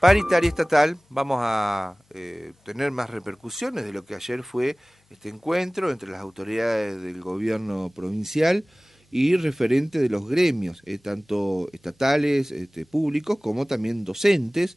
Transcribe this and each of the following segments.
paritaria estatal vamos a eh, tener más repercusiones de lo que ayer fue este encuentro entre las autoridades del gobierno provincial y referente de los gremios, eh, tanto estatales, este, públicos, como también docentes.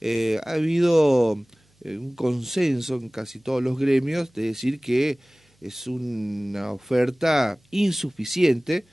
Eh, ha habido un consenso en casi todos los gremios de decir que es una oferta insuficiente.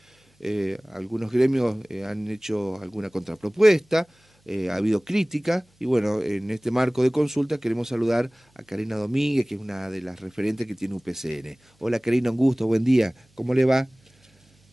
algunos gremios han hecho alguna contrapropuesta, eh, ha habido crítica y bueno, en este marco de consulta queremos saludar a Karina Domínguez, que es una de las referentes que tiene UPCN. Hola Karina, un gusto, buen día, ¿cómo le va?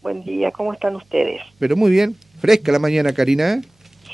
Buen día, ¿cómo están ustedes? Pero muy bien, fresca la mañana Karina. ¿eh?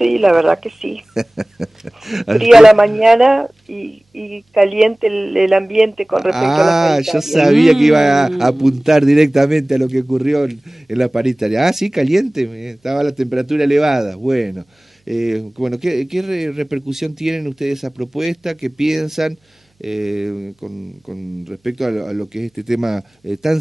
Sí, la verdad que sí. Fría la mañana y, caliente el, ambiente con respecto a la Ah, yo sabía que iba a mm. apuntar directamente a lo que ocurrió en, la paritaria. Ah, sí, caliente, estaba la temperatura elevada. Bueno, eh, bueno, ¿qué, repercusión tienen ustedes esa propuesta? ¿Qué piensan eh, con, respecto a lo, que es este tema eh, tan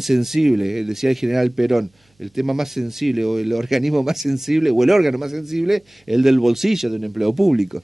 sensible? decía el general Perón, el tema más sensible o el organismo más sensible o el órgano más sensible, el del bolsillo de un empleo público.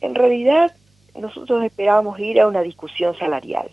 En realidad, nosotros esperábamos ir a una discusión salarial.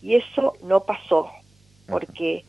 Y eso no pasó, porque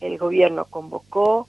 el gobierno convocó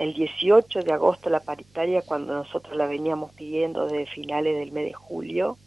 el 18 de agosto la paritaria cuando nosotros la veníamos pidiendo desde finales del mes de julio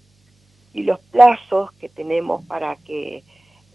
y los plazos que tenemos para que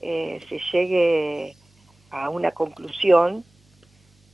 eh, se llegue a una conclusión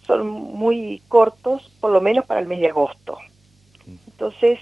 son muy cortos, por lo menos para el mes de agosto. Entonces,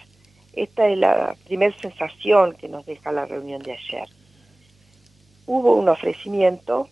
esta es la primera sensación que nos deja la reunión de ayer. Hubo un ofrecimiento,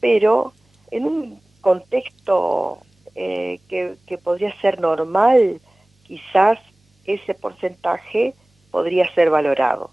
pero en un contexto eh, que, podría ser normal, quizás ese porcentaje podría ser valorado.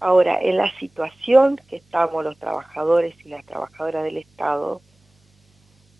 Ahora, en la situación que estamos los trabajadores y las trabajadoras del Estado,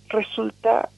resulta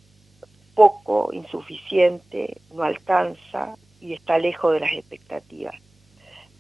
poco, insuficiente, no alcanza y está lejos de las expectativas.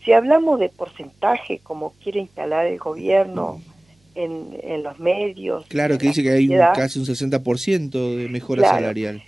Si hablamos de porcentaje, como quiere instalar el gobierno, en, los medios. Claro, que dice que hay casi un 60% de mejora salarial.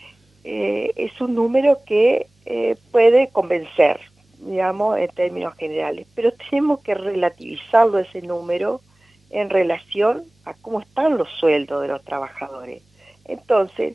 Eh, es un número que eh, puede convencer, digamos, en términos generales, pero tenemos que relativizarlo ese número en relación a cómo están los sueldos de los trabajadores. Entonces,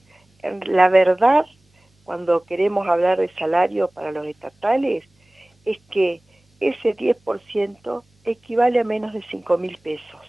la verdad, cuando queremos hablar de salario para los estatales, es que ese 10% equivale a menos de 5 mil pesos.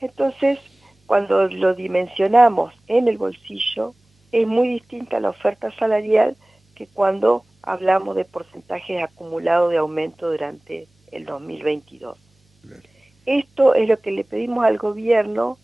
Entonces, cuando lo dimensionamos en el bolsillo, es muy distinta la oferta salarial que cuando hablamos de porcentajes acumulados de aumento durante el 2022. Esto es lo que le pedimos al gobierno,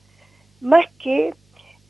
más que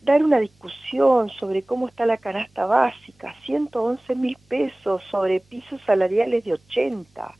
dar una discusión sobre cómo está la canasta básica, 111 mil pesos sobre pisos salariales de 80.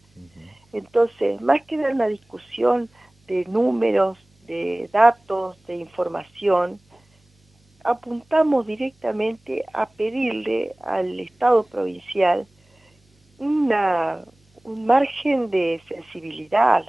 Entonces, más que dar una discusión de números, de datos, de información, apuntamos directamente a pedirle al Estado provincial una, un margen de sensibilidad,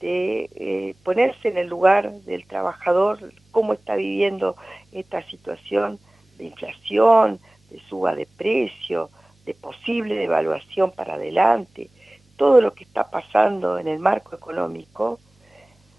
de eh, ponerse en el lugar del trabajador, cómo está viviendo esta situación de inflación, de suba de precio, de posible devaluación para adelante, todo lo que está pasando en el marco económico,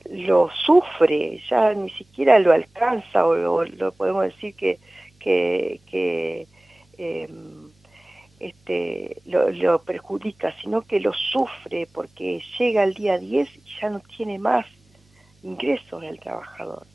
lo sufre, ya ni siquiera lo alcanza o, lo podemos decir que, em, este, lo, perjudica, sino que lo sufre porque llega al día 10 y ya no tiene más ingresos el trabajador.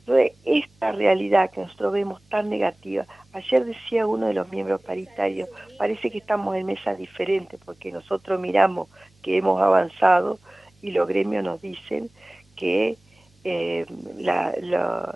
Entonces, esta realidad que nosotros vemos tan negativa, ayer decía uno de los miembros paritarios, parece que estamos en mesas diferentes porque nosotros miramos que hemos avanzado y los gremios nos dicen que eh, la,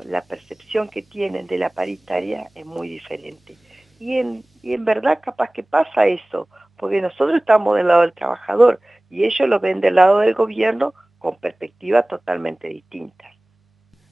la, percepción que tienen de la paritaria es muy diferente. Y en, y en verdad capaz que pasa eso, porque nosotros estamos del lado del trabajador y ellos lo ven del lado del gobierno con perspectivas totalmente distintas.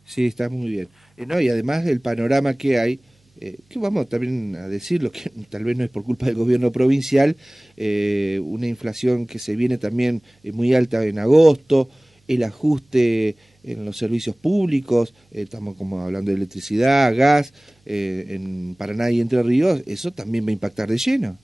Sí, está muy bien. Eh, no, y además el panorama que hay, eh, que vamos también a decirlo, que tal vez no es por culpa del gobierno provincial, una inflación que se viene también muy alta en agosto, el ajuste en los servicios públicos, eh, estamos como hablando de electricidad, gas, eh, en Paraná y Entre Ríos, eso también va a impactar de lleno.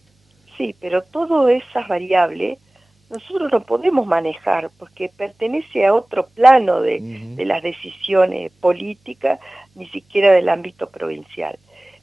Sí, pero todas esas variables nosotros no podemos manejar porque pertenece a otro plano de, de las decisiones políticas, ni siquiera del ámbito provincial.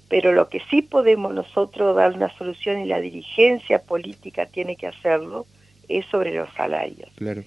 Pero lo que sí podemos nosotros dar una solución y la dirigencia política tiene que hacerlo es sobre los salarios. Claro.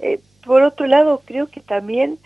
Eh, por otro lado, creo que también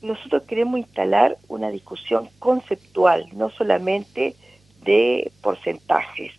nosotros queremos instalar una discusión conceptual, no solamente de porcentajes,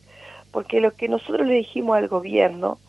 porque lo que nosotros le dijimos al gobierno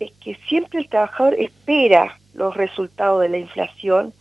es que siempre el trabajador espera los resultados de la inflación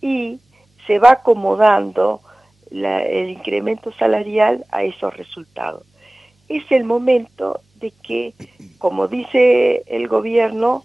y se va acomodando el incremento salarial a esos resultados. Es el momento de que, como dice el gobierno,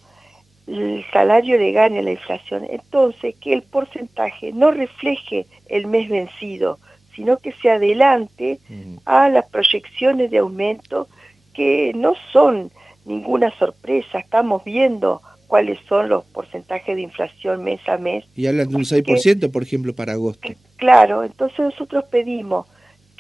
el salario le gane a la inflación. Entonces, que el porcentaje no refleje el mes vencido, sino que se adelante a las proyecciones de aumento que no son ninguna sorpresa. Estamos viendo cuáles son los porcentajes de inflación mes a mes. Y hablan de un 6%, por ejemplo, para agosto. Claro, entonces nosotros pedimos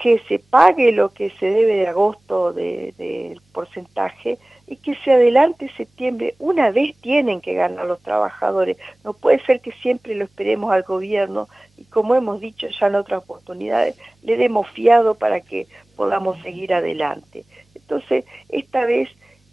que se pague lo que se debe de agosto del de, porcentaje y que se adelante septiembre. Una vez tienen que ganar los trabajadores. No puede ser que siempre lo esperemos al gobierno y como hemos dicho ya en otras oportunidades, le demos fiado para que podamos seguir adelante. Entonces, esta vez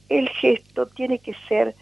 el gesto tiene que ser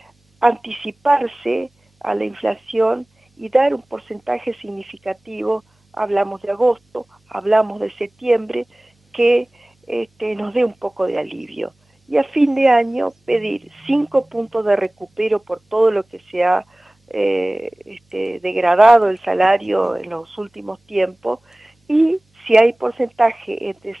anticiparse a la inflación y dar un porcentaje significativo, hablamos de agosto, hablamos de septiembre, que este, nos dé un poco de alivio. Y a fin de año pedir cinco puntos de recupero por todo lo que se ha eh, este, degradado el salario en los últimos tiempos y si hay porcentaje entre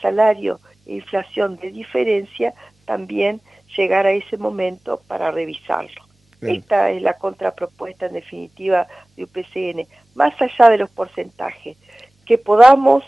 salario e inflación de diferencia, también llegar a ese momento para revisarlo. Esta es la contrapropuesta en definitiva de UPCN, más allá de los porcentajes, que podamos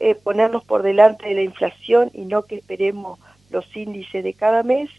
eh, ponernos por delante de la inflación y no que esperemos los índices de cada mes,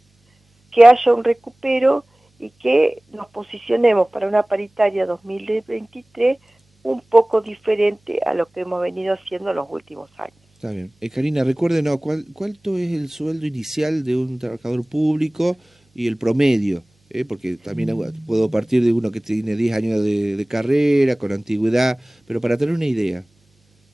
que haya un recupero y que nos posicionemos para una paritaria 2023 un poco diferente a lo que hemos venido haciendo en los últimos años. Está bien. Eh, Karina, recuerden, ¿cuál, ¿cuánto es el sueldo inicial de un trabajador público y el promedio? Eh, porque también puedo partir de uno que tiene 10 años de, carrera, con antigüedad, pero para tener una idea.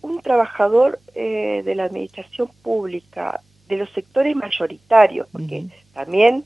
Un trabajador eh, de la administración pública, de los sectores mayoritarios, porque también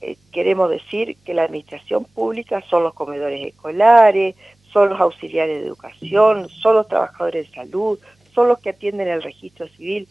eh, queremos decir que la administración pública son los comedores escolares, son los auxiliares de educación, son los trabajadores de salud, son los que atienden el registro civil,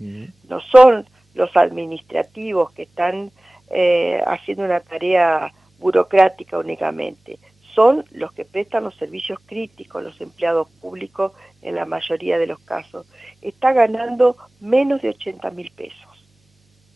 no son los administrativos que están eh, haciendo una tarea burocrática únicamente, son los que prestan los servicios críticos, los empleados públicos en la mayoría de los casos. Está ganando menos de 80 mil pesos.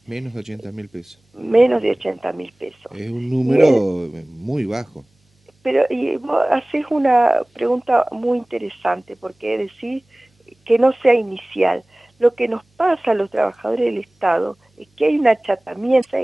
Menos de 80 mil pesos. Menos de 80 mil pesos. Es un número muy bajo. Pero y vos haces una pregunta muy interesante, porque decís que no sea inicial. Lo que nos pasa a los trabajadores del Estado es que hay un achatamiento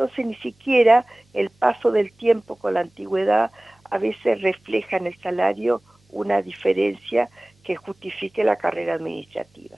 entonces ni siquiera el paso del tiempo con la antigüedad a veces refleja en el salario una diferencia que justifique la carrera administrativa.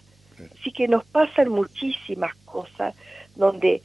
Así que nos pasan muchísimas cosas donde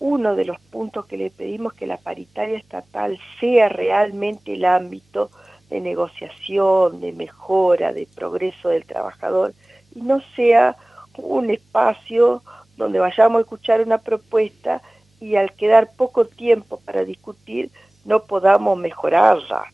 uno de los puntos que le pedimos que la paritaria estatal sea realmente el ámbito de negociación, de mejora, de progreso del trabajador y no sea un espacio donde vayamos a escuchar una propuesta y al quedar poco tiempo para discutir no podamos mejorarla.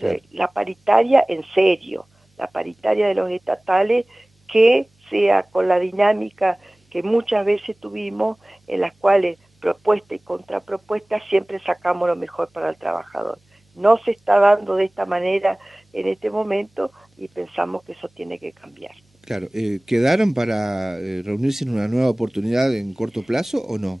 Eh, la paritaria en serio, la paritaria de los estatales que sea con la dinámica que muchas veces tuvimos en las cuales propuesta y contrapropuesta siempre sacamos lo mejor para el trabajador no se está dando de esta manera en este momento y pensamos que eso tiene que cambiar. Claro, eh, ¿quedaron para eh, reunirse en una nueva oportunidad en corto plazo o no?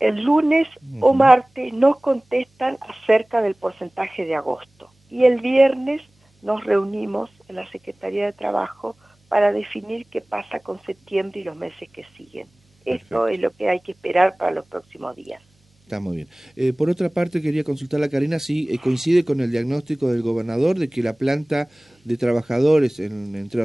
El lunes o martes nos contestan acerca del porcentaje de agosto y el viernes nos reunimos en la Secretaría de Trabajo para definir qué pasa con septiembre y los meses que siguen. Esto es lo que hay que esperar para los próximos días. Está muy bien. Eh, por otra parte, quería consultar a Karina si eh, coincide con el diagnóstico del gobernador de que la planta de trabajadores en Entre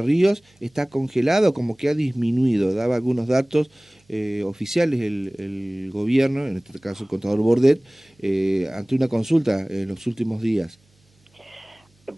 Ríos está congelada, como que ha disminuido. Daba algunos datos eh, oficiales el, el, gobierno, en este caso el contador Bordet, ante una consulta en los últimos días.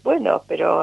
Bueno, pero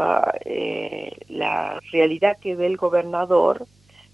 la realidad que ve el gobernador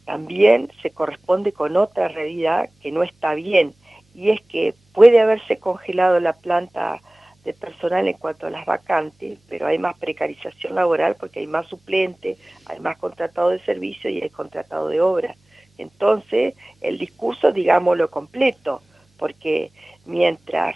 también se corresponde con otra realidad que no está bien y es que puede haberse congelado la planta de personal en cuanto a las vacantes, pero hay más precarización laboral porque hay más suplentes, hay más contratado de servicio y hay contratado de obra. Entonces, el discurso, digámoslo completo, porque mientras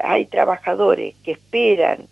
hay trabajadores que esperan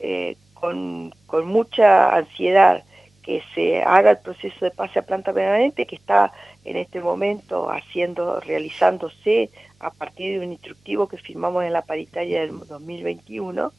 eh, con, mucha ansiedad que se haga el proceso de pase a planta permanente que está en este momento haciendo, realizándose a partir de un instructivo que firmamos en la paritaria del 2021,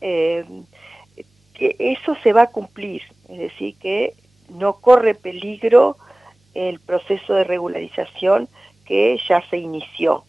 eh, que eso se va a cumplir, es decir, que no corre peligro el proceso de regularización que ya se inició.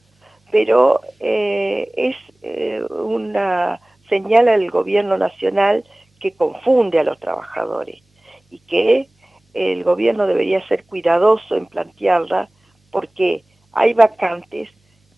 Pero eh, es eh, una señal al gobierno nacional que confunde a los trabajadores y que el gobierno debería ser cuidadoso en plantearla porque hay vacantes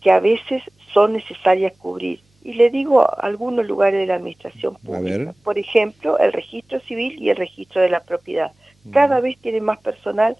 que a veces son necesarias cubrir. Y le digo algunos lugares de la administración pública, por ejemplo, el registro civil y el registro de la propiedad. Mm. Cada vez tienen más personal,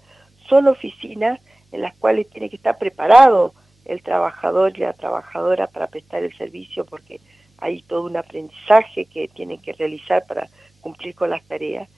son oficinas en las cuales tiene que estar preparado el trabajador y la trabajadora para prestar el servicio porque hay todo un aprendizaje que tienen que realizar para cumplir con las tareas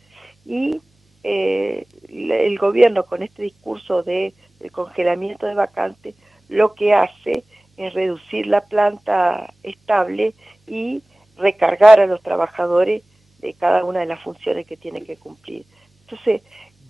y eh, el gobierno con este discurso de el congelamiento de vacantes lo que hace es reducir la planta estable y recargar a los trabajadores de cada una de las funciones que tienen que cumplir. Entonces,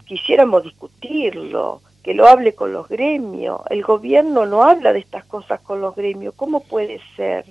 quisiéramos discutirlo, que lo hable con los gremios. El gobierno no habla de estas cosas con los gremios. ¿Cómo puede ser?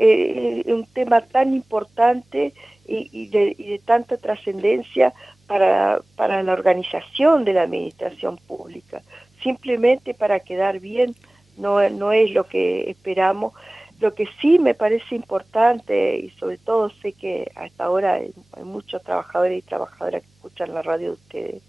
Eh, un tema tan importante y, de, y de, tanta trascendencia para, para la organización de la administración pública. Simplemente para quedar bien no, no es lo que esperamos. Lo que sí me parece importante y sobre todo sé que hasta ahora hay, muchos trabajadores y trabajadoras que escuchan la radio de ustedes,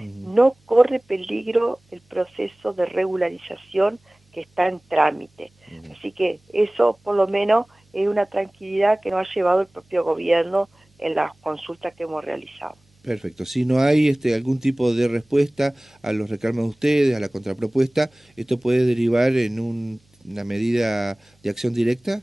no corre peligro el proceso de regularización que está en trámite. Así que eso por lo menos es una tranquilidad que nos ha llevado el propio gobierno en las consultas que hemos realizado. Perfecto. Si no hay este, algún tipo de respuesta a los reclamos de ustedes, a la contrapropuesta, ¿esto puede derivar en una medida de acción directa?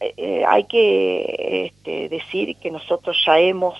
Eh, eh, hay que este, decir que nosotros ya hemos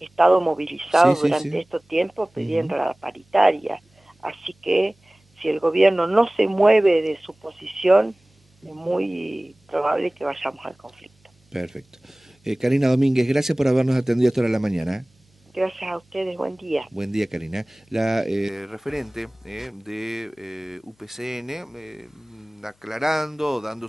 estado movilizados durante estos tiempos pidiendo la paritaria. Así que si el gobierno no se mueve de su posición, muy probable que vayamos al conflicto. Perfecto. Eh, Karina Domínguez, gracias por habernos atendido hasta la mañana. Gracias a ustedes, buen día. Buen día, Karina. La eh, referente eh, de UPCN, aclarando, dando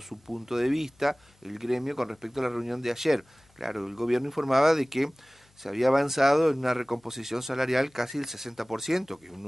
su punto de vista, el gremio con respecto a la reunión de ayer. Claro, el gobierno informaba de que se había avanzado en una recomposición salarial casi el 60%, que es un